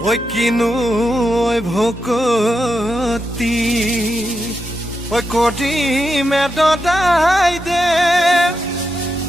ঐ কিনো ঐ ভকতি ঐ কটি মেদাই দে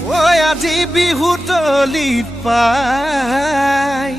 ঐ আজি বিহু তলিত পাই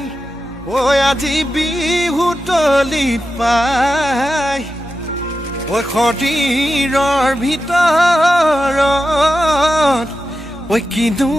ঐ আজি বিহু তলিত পাই ঐ খতিৰৰ ভিতৰত ঐ কিনো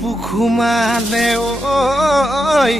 পুখুমালে ঐ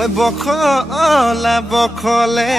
ঐ বখলা বখলে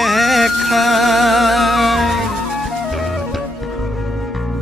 খাই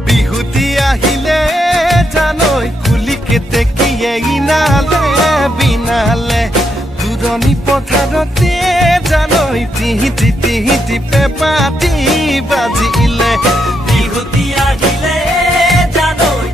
বিহুতি আহিলে জানৈ কুলি কেতেকীয়ে ইনালে, বিনালে দূৰণি পথাৰতে জানৈ তিহিতি তিহিতি পেপাতি বাজিলে। বিহুতি আহিলে জানৈ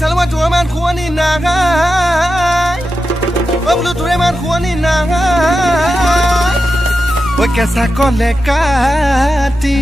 চালো মই ভটিয়াই চালো মই তোৰ মান খুৱনি নাগাই বোলো তোৰে মান খুৱনি নাগাই কেঁচা কলে কাটি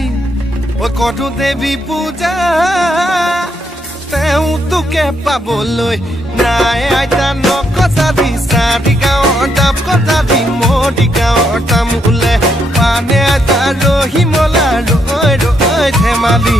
ঐ কটো দেৱী পূজা তেওঁ তোকে পাবলৈ নাই আইতা নকচা দি চাৰি গাঁৱৰ দাম দি মৰি গাঁৱৰ দাম ওলে পানে আইতা ৰহিমলা ৰৈ ৰৈ ধেমালি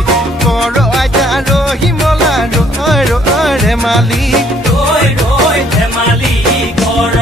ধেমালি। ৰৈ ৰৈ ধেমালি কৰ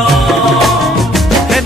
হে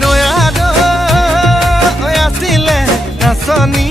আছিলে নাচনী।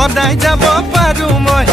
সদায় যাব পাৰো মই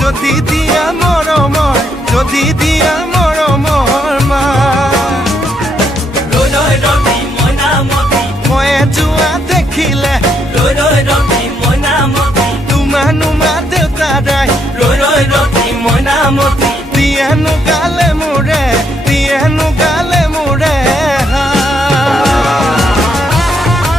যদি দিয়া মৰমৰ যদি দিয়া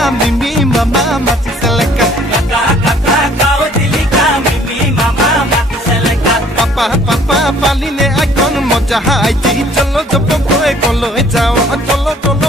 mimi mama matiseleka কাকা কাকা গাঁও জিলিকা মিমি মামা মাতিছেলেকা papa papa paline aikon moja haiti chalo jopo koe koloi jao chalo chalo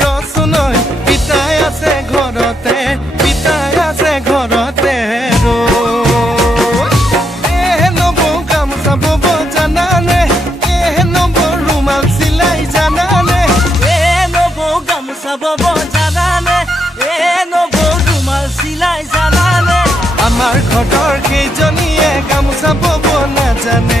ঘৰৰ কেইজনীয়ে গামোচা বব নাজানে?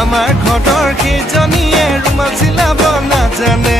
আমাৰ ঘৰৰ কেইজনীয়ে ৰুমাল চিলাব নাজানে?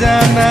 জানা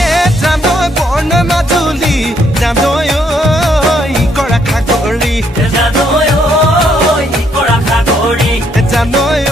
এ জানৈ বৰ্ণ মাজুলী জানৈ ঐ কৰা খাগৰি জানৈ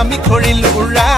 আমি খৰিলো ৰা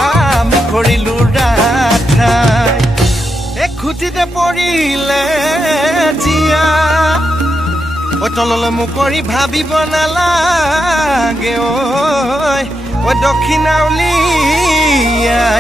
আমি খৰিলো ৰাঠাই এ খুটিতে পৰিলে জীয়া। তললৈ মোক কৰি ভাবিব নালাগে ঐ। ঐ দক্ষিণা উলিয়াই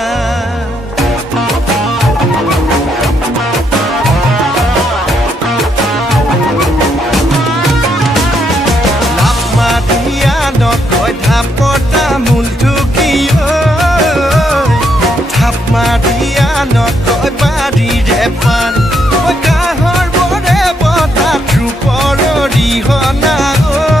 amor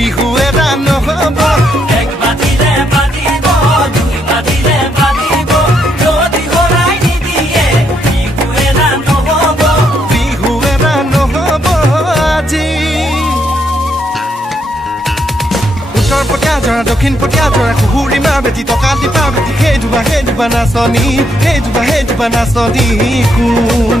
দক্ষিণ পটীয়া জৰা কুহুৰি মাৰ বেটি টকা দিপা বেটি সেই দুবা সেই দুবা নাচনী সেই দুবা সেই দুবা নাচনী কোন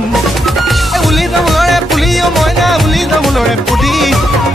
উলি যাবলৰে পুলি অ মইনা উলি যাবলৰে পুলি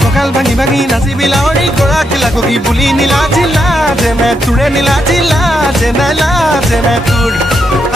কঁকাল ভাঙি ভাঙি নাচিবি লাৱৰী গৰাকী লাগি বুলি নীলা জিলা যেনে তোৰে নীলা জিলা যেনে লা যেনে তোৰ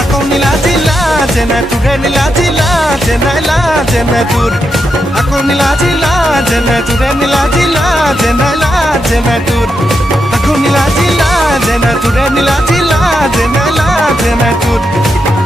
আকৌ নীলা জিলা যেনে তোৰে নীলা জিলা যেনে লা যেনে তোৰ আকৌ নীলা জিলা যেনে তোৰে নীলা জিলা যেনে লা যেনে তোৰ আকৌ নীলা জিলা যেনে তোৰে নীলা জিলা যেনে লা যেনে তোৰ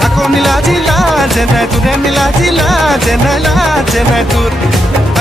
আকৌ নীলা জিলা যেনে তোৰে নীলা জিলা যেনে লা যেনে তোৰ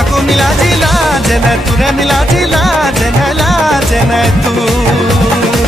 আকৌ নীলা জিলা যেনে তোৰে নীলা জিলা যেনে লা যেনে তোৰ